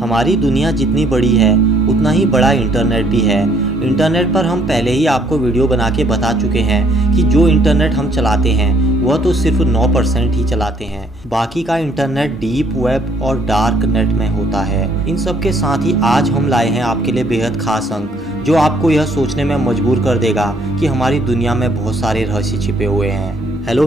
हमारी दुनिया जितनी बड़ी है, उतना ही बड़ा इंटरनेट भी है। इंटरनेट पर हम पहले ही आपको वीडियो बना के बता चुके हैं कि जो इंटरनेट हम चलाते हैं, वह तो सिर्फ़ 9 परसेंट ही चलाते हैं। बाकी का इंटरनेट डीप वेब और डार्क नेट में होता है। इन सब के साथ ही आज हम लाए हैं आपके लिए बेहद खास अंक। जो आपको यह सोचने में मजबूर कर देगा कि हमारी दुनिया में बहुत सारे रहस्य छिपे हुए हैं। हेलो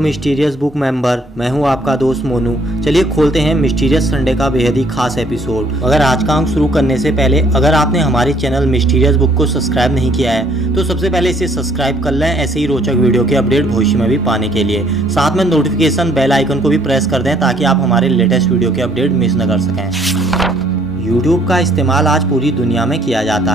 मिस्टीरियस बुक मेंबर मैं हूँ आपका दोस्त मोनू। चलिए खोलते हैं मिस्टीरियस संडे का बेहद ही खास एपिसोड अगर आज का अंक शुरू करने से पहले, अगर आपने हमारे चैनल मिस्टीरियस बुक को सब्सक्राइब नहीं किया है तो सबसे पहले इसे सब्सक्राइब कर लें ऐसे ही रोचक वीडियो के अपडेट भविष्य में भी पाने के लिए। साथ में नोटिफिकेशन बेल आइकन को भी प्रेस कर दें ताकि आप हमारे लेटेस्ट वीडियो के अपडेट मिस न कर सकें। यूट्यूब का इस्तेमाल आज पूरी दुनिया में किया जाता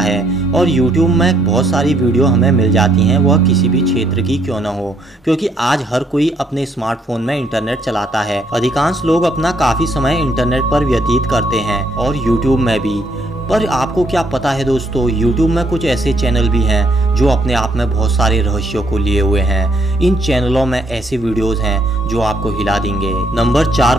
है और यूट्यूब में बहुत सारी वीडियो हमें मिल जाती हैं, वह किसी भी क्षेत्र की क्यों न हो, क्योंकि आज हर कोई अपने स्मार्टफ़ोन में इंटरनेट चलाता है। अधिकांश लोग अपना काफ़ी समय इंटरनेट पर व्यतीत करते हैं और यूट्यूब में भी। पर आपको क्या पता है दोस्तों, YouTube में कुछ ऐसे चैनल भी हैं जो अपने आप में बहुत सारे रहस्यों को लिए हुए हैं। इन चैनलों में ऐसे वीडियोस हैं जो आपको हिला देंगे। नंबर चार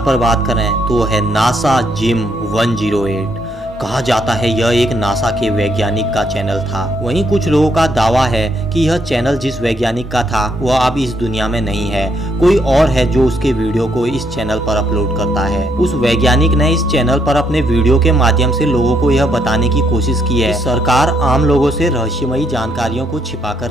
पर बात करें तो है नासा जिम 108 कहा जाता है, यह एक नासा के वैज्ञानिक का चैनल था। वहीं कुछ लोगों का दावा है कि यह चैनल जिस वैज्ञानिक का था, वह अब इस दुनिया में नहीं है। कोई और है जो उसके वीडियो को इस चैनल पर अपलोड करता है। उस वैज्ञानिक ने इस चैनल पर अपने वीडियो के माध्यम से लोगों को यह बताने की कोशिश की है सरकार आम लोगों से रहस्यमयी जानकारियों को छिपा कर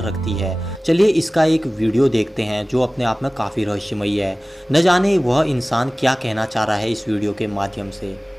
रखती है। चलिए इसका एक वीडियो देखते हैं, जो अपने आप में काफ़ी रहस्यमयी है। न जाने वह इंसान क्या कहना चाह रहा है इस वीडियो के माध्यम से।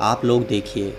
आप लोग देखिए।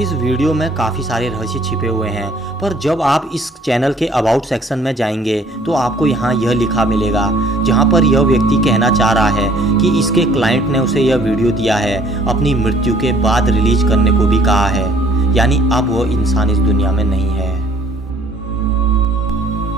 इस वीडियो में काफ़ी सारे रहस्य छिपे हुए हैं, पर जब आप इस चैनल के अबाउट सेक्शन में जाएँगे तो आपको यहाँ यह लिखा मिलेगा, जहाँ पर यह व्यक्ति कहना चाह रहा है कि इसके क्लाइंट ने उसे यह वीडियो दिया है, अपनी मृत्यु के बाद रिलीज़ करने को भी कहा है। यानी अब वह इंसान इस दुनिया में नहीं है।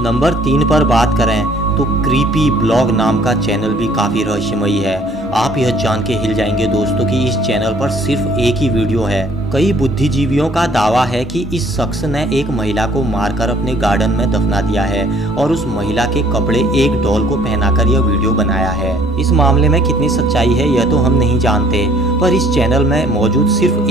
नंबर तीन पर बात करें तो क्रीपी ब्लॉग नाम का चैनल भी काफ़ी रहस्यमयी है। आप यह जान के हिल जाएँगे दोस्तों कि इस चैनल पर सिर्फ़ एक ही वीडियो है। कई बुद्धिजीवियों का दावा है कि इस शख्स ने एक महिला को मारकर अपने गार्डन में दफना दिया है और उस महिला के कपड़े एक डॉल को पहनाकर यह वीडियो बनाया है। इस मामले में कितनी सच्चाई है यह तो हम नहीं जानते, पर इस चैनल में मौजूद सिर्फ़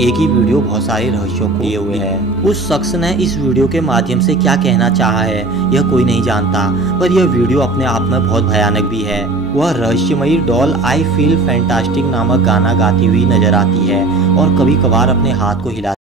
एक ही वीडियो बहुत सारे रहस्यों को लिए हुए है। उस शख्स ने इस वीडियो के माध्यम से क्या कहना चाहा है, यह कोई नहीं जानता, पर यह वीडियो अपने आप में बहुत भयानक भी है। वह रहस्यमयी डॉल आई फील फैंटास्टिक नामक गाना गाती हुई नज़र आती है और कभी कभार अपने हाथ को हिला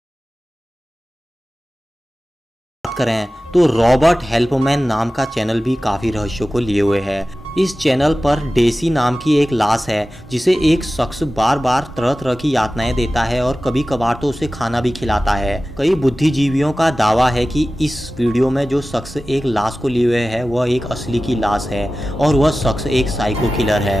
करें तो रॉबर्ट हेल्पमैन नाम का चैनल भी काफ़ी रहस्यों को लिए हुए है। इस चैनल पर डेसी नाम की एक लाश है, जिसे एक शख्स बार बार तरह तरह की यातनाएँ देता है और कभी कभार तो उसे खाना भी खिलाता है। कई बुद्धिजीवियों का दावा है कि इस वीडियो में जो शख्स एक लाश को लिए हुए है, वह एक असली की लाश है और वह शख्स एक साइको किलर है।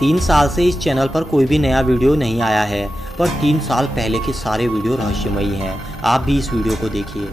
तीन साल से इस चैनल पर कोई भी नया वीडियो नहीं आया है, पर तीन साल पहले के सारे वीडियो रहस्यमयी हैं। आप भी इस वीडियो को देखिए।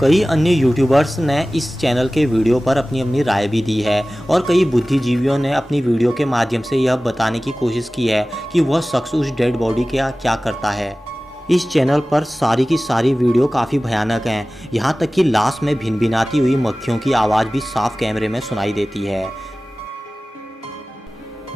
कई अन्य यूट्यूबर्स ने इस चैनल के वीडियो पर अपनी अपनी राय भी दी है और कई बुद्धिजीवियों ने अपनी वीडियो के माध्यम से यह बताने की कोशिश की है कि वह शख्स उस डेड बॉडी का क्या करता है। इस चैनल पर सारी की सारी वीडियो काफ़ी भयानक हैं। यहाँ तक कि लाश में भिन भिनाती हुई मक्खियों की आवाज़ भी साफ़ कैमरे में सुनाई देती है।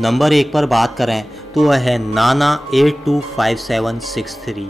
नंबर एक पर बात करें तो वह है नाना eight two five seven six three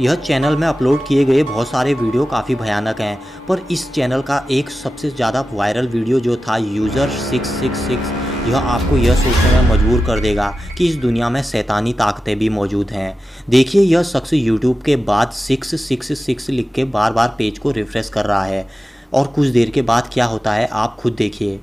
यह चैनल में अपलोड किए गए बहुत सारे वीडियो काफ़ी भयानक हैं, पर इस चैनल का एक सबसे ज़्यादा वायरल वीडियो जो था, यूज़र सिक्स सिक्स सिक्स, यह आपको यह सोचने में मजबूर कर देगा कि इस दुनिया में शैतानी ताकतें भी मौजूद हैं। देखिए, यह शख्स यूट्यूब के बाद सिक्स सिक्स सिक्स लिख के बार बार पेज को रिफ़्रेश कर रहा है, और कुछ देर के बाद क्या होता है, आप खुद देखिए।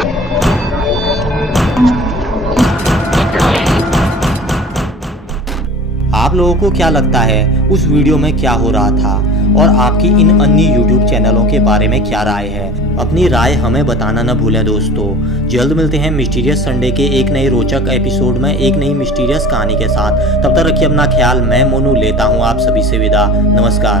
लोगों को क्या लगता है? उस वीडियो में क्या हो रहा था? और आपकी इन अन्य यूट्यूब चैनलों के बारे में क्या राय है? अपनी राय हमें बताना न भूलें दोस्तों। जल्द मिलते हैं मिस्टीरियस संडे के एक नए रोचक एपिसोड में एक नई मिस्टीरियस कहानी के साथ। तब तक रखिए अपना ख्याल, मैं मोनू लेता हूँ आप सभी से विदा। नमस्कार।